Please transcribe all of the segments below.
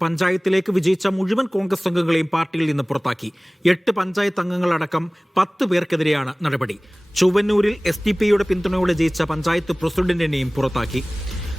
പഞ്ചായത്തിലേക്ക് വിജയിച്ച മുഴുവൻ കോൺഗ്രസ് അംഗങ്ങളെയും പാർട്ടിയിൽ നിന്ന് പുറത്താക്കി. എട്ട് പഞ്ചായത്ത് അംഗങ്ങളടക്കം പത്ത് പേർക്കെതിരെയാണ് നടപടി. ചുവന്നൂരിൽ എസ് ഡി പിയുടെ പിന്തുണയോടെ ജയിച്ച പഞ്ചായത്ത് പ്രസിഡന്റിനെയും പുറത്താക്കി.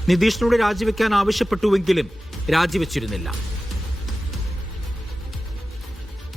നിതീഷിനോട് രാജിവെക്കാൻ ആവശ്യപ്പെട്ടുവെങ്കിലും രാജിവെച്ചിരുന്നില്ല.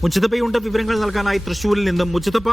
മുജിതപ്പയുണ്ട് വിവരങ്ങൾ നൽകാനായി തൃശ്ശൂരിൽ നിന്നും. മുജിതപ്പ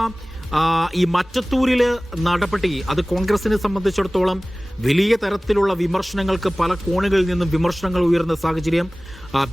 ഈ മറ്റത്തൂരിൽ നടപടി അത് കോൺഗ്രസിനെ സംബന്ധിച്ചിടത്തോളം വലിയ തരത്തിലുള്ള വിമർശനങ്ങൾക്ക് പല കോണുകളിൽ നിന്നും വിമർശനങ്ങൾ ഉയർന്ന സാഹചര്യം.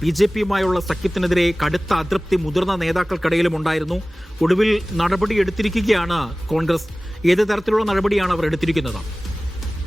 ബി ജെ പിയുമായുള്ള സഖ്യത്തിനെതിരെ കടുത്ത അതൃപ്തി മുതിർന്ന നേതാക്കൾക്കിടയിലും ഉണ്ടായിരുന്നു. ഒടുവിൽ നടപടി എടുത്തിരിക്കുകയാണ് കോൺഗ്രസ്. ഏത് തരത്തിലുള്ള നടപടിയാണ് അവർ എടുത്തിരിക്കുന്നത്?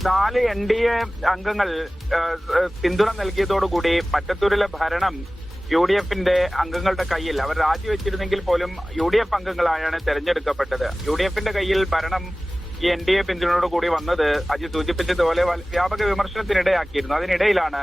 നാല് എൻ ഡി എ അംഗങ്ങൾ പിന്തുണ നൽകിയതോടുകൂടി മറ്റത്തൂരിലെ ഭരണം യു ഡി എഫിന്റെ അംഗങ്ങളുടെ കയ്യിൽ അവർ രാജിവെച്ചിരുന്നെങ്കിൽ പോലും യു ഡി എഫ് അംഗങ്ങളായാണ് തെരഞ്ഞെടുക്കപ്പെട്ടത്. യു ഡി എഫിന്റെ കയ്യിൽ ഭരണം ഈ എൻ ഡി എ പിന്തുണയോട് കൂടി വന്നത് അജി സൂചിപ്പിച്ചതുപോലെ വ്യാപക വിമർശനത്തിനിടയാക്കിയിരുന്നു. അതിനിടയിലാണ്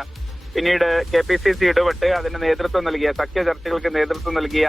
പിന്നീട് കെ പി സി സി ഇടപെട്ട് അതിന് നേതൃത്വം നൽകിയ സഖ്യ ചർച്ചകൾക്ക് നേതൃത്വം നൽകിയ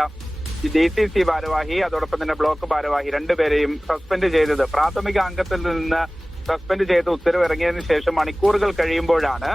ഡി സി സി ഭാരവാഹി അതോടൊപ്പം തന്നെ ബ്ലോക്ക് ഭാരവാഹി രണ്ടുപേരെയും സസ്പെൻഡ് ചെയ്തത്. പ്രാഥമിക അംഗത്തിൽ നിന്ന് സസ്പെൻഡ് ചെയ്ത് ഉത്തരവ് ഇറങ്ങിയതിനു ശേഷം മണിക്കൂറുകൾ കഴിയുമ്പോഴാണ്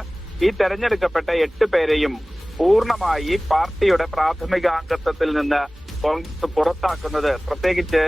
ഈ തെരഞ്ഞെടുക്കപ്പെട്ട എട്ട് പേരെയും പൂർണമായി പാർട്ടിയുടെ പ്രാഥമിക അംഗത്വത്തിൽ നിന്ന് കോൺഗ്രസ് പുറത്താക്കുന്നത് പ്രത്യേകിച്ച്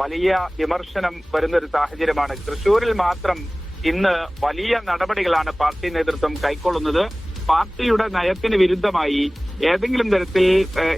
വലിയ വിമർശനം വരുന്ന ഒരു സാഹചര്യമാണ്. തൃശൂരിൽ മാത്രം ഇന്ന് വലിയ നടപടികളാണ് പാർട്ടി നേതൃത്വം കൈക്കൊള്ളുന്നത്. പാർട്ടിയുടെ നയത്തിന് വിരുദ്ധമായി ഏതെങ്കിലും തരത്തിൽ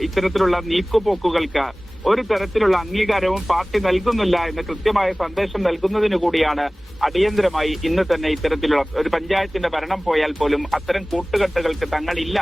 ഇത്തരത്തിലുള്ള നീക്കുപോക്കുകൾക്ക് ഒരു തരത്തിലുള്ള അംഗീകാരവും പാർട്ടി നൽകുന്നില്ല എന്ന കൃത്യമായ സന്ദേശം നൽകുന്നതിന് കൂടിയാണ് അടിയന്തരമായി ഇന്ന് തന്നെ ഇത്തരത്തിലുള്ള ഒരു പഞ്ചായത്തിന്റെ ഭരണം പോയാൽ പോലും അത്തരം കൂട്ടുകെട്ടുകൾക്ക് തങ്ങളില്ല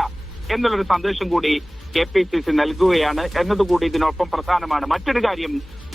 എന്നുള്ളൊരു സന്ദേശം കൂടി കെ പി സി സി നൽകുകയാണ്. എന്നതുകൂടി ഇതിനൊപ്പം പ്രധാനമാണ്. മറ്റൊരു കാര്യം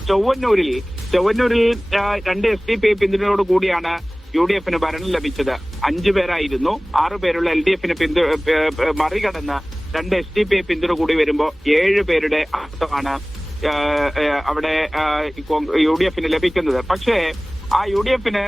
ചൊവ്വന്നൂരിൽ ചൊവ്വന്നൂരിൽ രണ്ട് എസ് ഡി പി പിന്തുണയോട് കൂടിയാണ് യു ഡി എഫിന് ഭരണം ലഭിച്ചത്. അഞ്ചു പേരായിരുന്നു. ആറു പേരുള്ള എൽ ഡി എഫിന് പിന്തു മറികടന്ന് രണ്ട് എസ് ഡി പി പിന്തുണ കൂടി വരുമ്പോൾ ഏഴ് പേരുടെ അർത്ഥമാണ് അവിടെ യു ഡി എഫിന് ലഭിക്കുന്നത്. പക്ഷേ ആ യു ഡി എഫിന്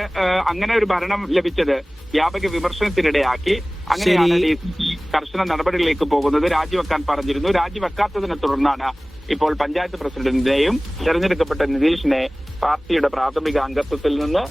അങ്ങനെ ഒരു ഭരണം ലഭിച്ചത് വ്യാപക വിമർശനത്തിനിടയാക്കി. അങ്ങനെയാണ്. ഡി കർശന നടപടികളിലേക്ക് പോകുന്നത്. രാജിവെക്കാൻ പറഞ്ഞിരുന്നു. രാജിവെക്കാത്തതിനെ തുടർന്നാണ് ഇപ്പോൾ പഞ്ചായത്ത് പ്രസിഡന്റിനെയും തെരഞ്ഞെടുക്കപ്പെട്ട നിതീഷിനെ പാർട്ടിയുടെ പ്രാഥമിക അംഗത്വത്തിൽ നിന്ന്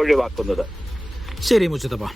ഒഴിവാക്കുന്നത്. ശരി മുജിതപ്പ